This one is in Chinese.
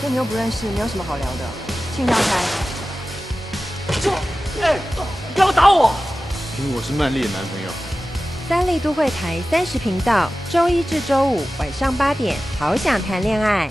跟你又不认识，你有什么好聊的？请让开。就，哎，你不要打我！因为我是曼丽的男朋友。三立都会台三十频道，周一至周五晚上八点，好想谈恋爱。